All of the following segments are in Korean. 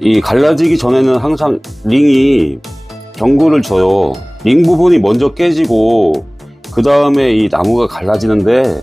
이 갈라지기 전에는 항상 링이 경고를 줘요. 링 부분이 먼저 깨지고 그 다음에 이 나무가 갈라지는데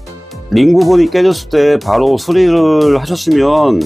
링 부분이 깨졌을 때 바로 수리를 하셨으면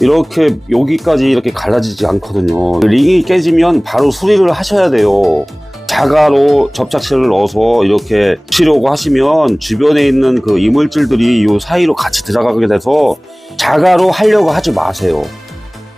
이렇게 여기까지 이렇게 갈라지지 않거든요. 링이 깨지면 바로 수리를 하셔야 돼요. 자가로 접착제를 넣어서 이렇게 치려고 하시면 주변에 있는 그 이물질들이 이 사이로 같이 들어가게 돼서 자가로 하려고 하지 마세요.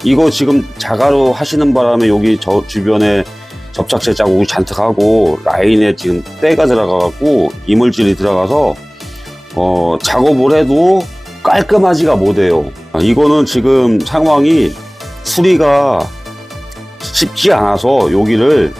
이거 지금 자가로 하시는 바람에 여기 저 주변에 접착제 자국이 잔뜩 하고 라인에 지금 때가 들어가갖고 이물질이 들어가서 어, 작업을 해도 깔끔하지가 못해요. 아, 이거는 지금 상황이 수리가 쉽지 않아서 여기를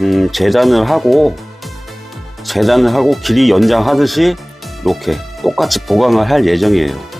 음, 재단을 하고 재단을 하고 길이 연장하듯이 이렇게 똑같이 보강을 할 예정이에요.